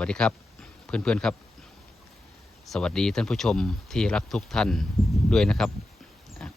วัสดีครับเพื่อนๆครับ สวัสดีท่านผู้ชมที่รักทุกท่านด้วยนะครับ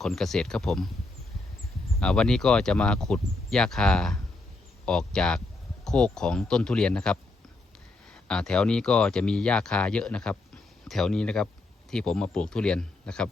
คนเกษตรครับผม วันนี้ก็จะมาขุดหญ้าคาออกจากโคกของต้นทุเรียนนะครับ แถวนี้ก็จะมีหญ้าคาเยอะนะครับ แถวนี้นะครับที่ผมมาปลูกทุเรียนนะครับ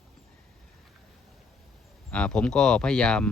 ผมก็พยายาม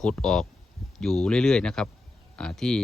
ขุดออกอยู่เรื่อยๆนะครับที่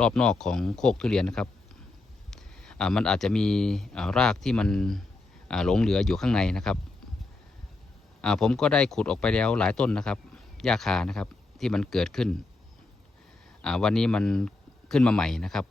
รอบนอกของโคกทุเรียนนะครับ มันอาจจะมีรากที่มันหลงเหลืออยู่ข้างในนะครับผมก็ได้ขุดออกไปแล้วหลายต้นนะครับหญ้าคานะครับที่มันเกิดขึ้นวันนี้มันขึ้นมาใหม่นะครับ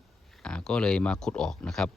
ก็เลยมาขุดออกนะครับ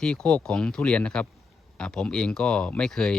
ที่โคกของทุเรียนนะครับผมเองก็ไม่เคย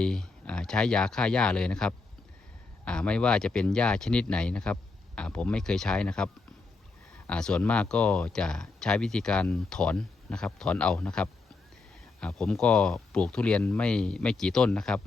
ใช้ยาฆ่าหญ้าเลยนะครับไม่ว่าจะเป็นหญ้าชนิดไหนนะครับผมไม่เคยใช้นะครับส่วนมากก็จะใช้วิธีการถอน นะครับ ถอนเอานะครับผมก็ปลูกทุเรียนไม่ไม่กี่ต้นนะครับ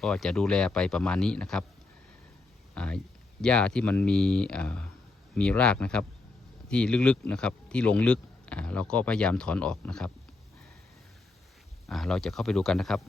ก็จะดูแลไปประมาณนี้นะครับหญ้าที่มันมีมีรากนะครับ ที่ลึกๆนะครับที่ลงลึกเราก็พยายามถอนออกนะครับเราจะเข้าไปดูกันนะครับ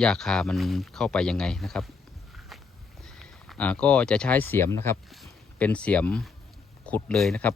หญ้าคามันเข้าไปยังไงนะครับก็จะใช้เสียมนะครับ เป็นเสียมขุดเลยนะครับ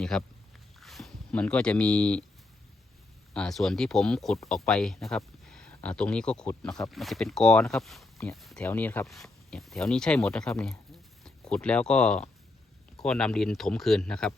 นี่ครับ มันก็จะมีส่วนที่ผมขุดออกไปนะครับตรงนี้ก็ขุดนะครับ มันจะเป็นกอนะครับ เนี่ยแถวนี้นะครับเนี่ยแถวนี้ใช่หมดนะครับเนี่ยขุดแล้วก็ก็นำดินถมคืนนะครับ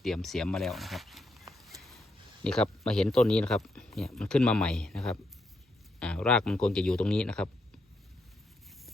เตรียมเสียมมาแล้วนะครับ นี่ครับมาเห็นต้นนี้นะครับ เนี่ยมันขึ้นมาใหม่นะครับอ่ารากมันคงจะอยู่ตรงนี้นะครับ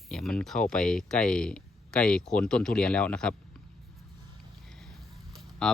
เนี่ยมันเข้าไปใกล้ใกล้โคนต้นทุเรียนแล้วนะครับ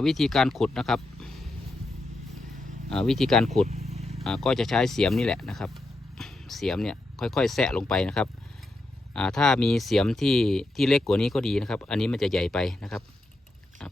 วิธีการขุดนะครับวิธีการขุดก็จะใช้เสียมนี่แหละนะครับ เสียมเนี่ยค่อยๆแซะลงไปนะครับถ้ามีเสียมที่ที่เล็กกว่านี้ก็ดีนะครับ อันนี้มันจะใหญ่ไปนะครับ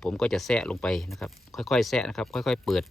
ผมก็จะแซะลงไปนะครับ ค่อยๆแซะนะครับ ค่อย ๆ เปิด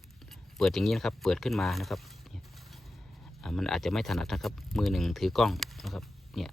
เปิดอย่างนี้นะครับ เปิดขึ้นมานะครับมันอาจจะไม่ถนัดนะครับ มือหนึ่งถือกล้องนะครับเนี่ย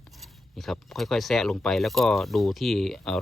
นี่ครับค่อยๆแซะลงไปแล้วก็ดูที่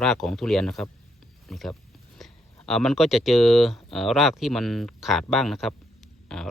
รากของทุเรียนนะครับนี่ครับ มันก็จะเจอรากที่มันขาดบ้างนะครับ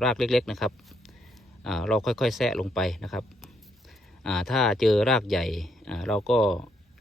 รากเล็กๆนะครับเราค่อยๆแซะลงไปนะครับถ้าเจอรากใหญ่เราก็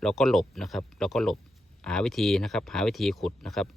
เราก็หลบนะครับ เราก็หลบหาวิธีนะครับ หาวิธีขุดนะครับ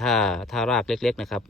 ถ้าถ้ารากเล็กๆนะครับ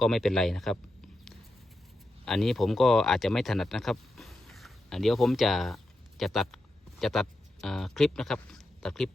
ก็ไม่เป็นไรนะครับ อันนี้ผมก็อาจจะไม่ถนัดนะครับเดี๋ยวผมจะจะตัดจะตัดคลิปนะครับตัดคลิป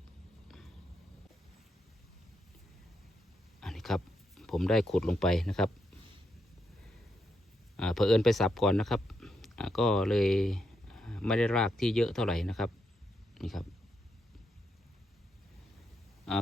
อันนี้ครับ ผมได้ขุดลงไปนะครับอเผอิญไปสับก่อนนะครับ ก็เลยไม่ได้รากที่เยอะเท่าไหร่นะครับนี่ครับ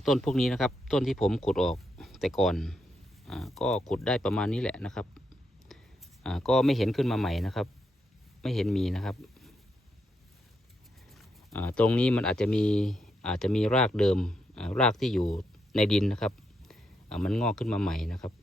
ต้นพวกนี้นะครับ ต้นที่ผมขุดออกแต่ก่อนอก็ขุดได้ประมาณนี้แหละนะครับก็ไม่เห็นขึ้นมาใหม่นะครับ ไม่เห็นมีนะครับตรงนี้มันอาจจะมีอาจจะมีรากเดิมรากที่อยู่ในดินนะครับ มันงอกขึ้นมาใหม่นะครับ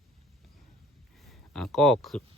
ก็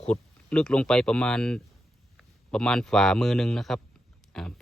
ขุดลึกลงไปประมาณประมาณฝ่ามือหนึ่งนะครับ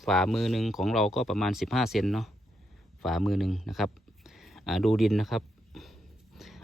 ฝ่ามือหนึ่งของเราก็ประมาณ 15เซนเนาะฝ่ามือหนึ่งนะครับดูดินนะครับ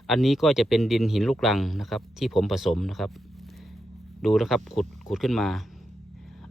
อันนี้ก็จะเป็นดินหินลูกรังนะครับ ที่ผมผสมนะครับ ดูนะครับขุดขุดขึ้นมา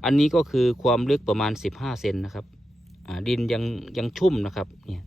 อันนี้ก็คือความลึกประมาณ 15เซนนะครับดินยังยังชุ่มนะครับเนี่ย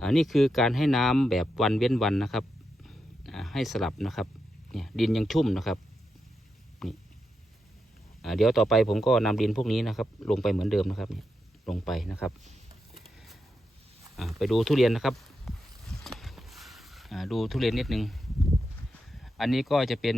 อ่านี่คือการให้น้ำแบบวันเว้นวันนะครับ ให้สลับนะครับ เนี่ยดินยังชุ่มนะครับ นี่เดี๋ยวต่อไปผมก็นำดินพวกนี้นะครับ ลงไปเหมือนเดิมนะครับเนี่ยลงไปนะครับไปดูทุเรียนนะครับดูทุเรียนนิดนึง อันนี้ก็จะเป็น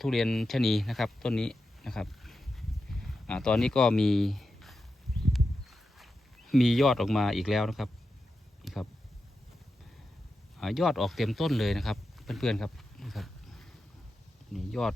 ทุเรียนชะนีนะครับ ต้นนี้นะครับอตอนนี้ก็มี มียอดออกมาอีกแล้วนะครับนี่ครับ ยอดออกเต็มต้นเลยนะครับ เพื่อนๆครับนี่ครับนี่ยอด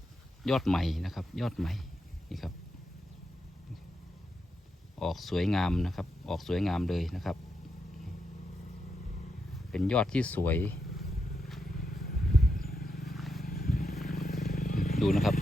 ยอดใหม่นะครับ ยอดใหม่นี่ครับ ออกสวยงามนะครับ ออกสวยงามเลยนะครับ เป็นยอดที่สวย ดูนะครับ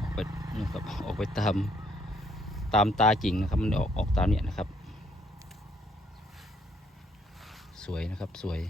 ออกไปนู่นครับออกไปตาม ตามตาจริงนะครับ มันออกออกตามเนี่ยนะครับ สวยนะครับสวย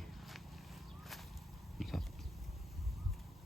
นี่ครับ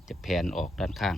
จะแผ่นออกด้านข้าง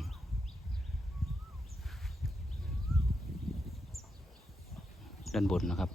ด้านบนนะครับ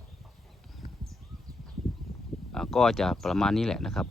ก็จะประมาณนี้แหละนะครับ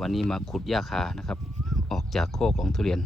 วันนี้มาขุดหญ้าคานะครับ ออกจากโคกของทุเรียน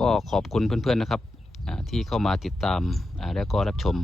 ก็ขอบคุณเพื่อนๆนะครับที่เข้ามาติดตามแล้วก็รับชม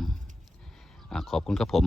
ขอบคุณครับผม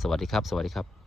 สวัสดีครับ สวัสดีครับ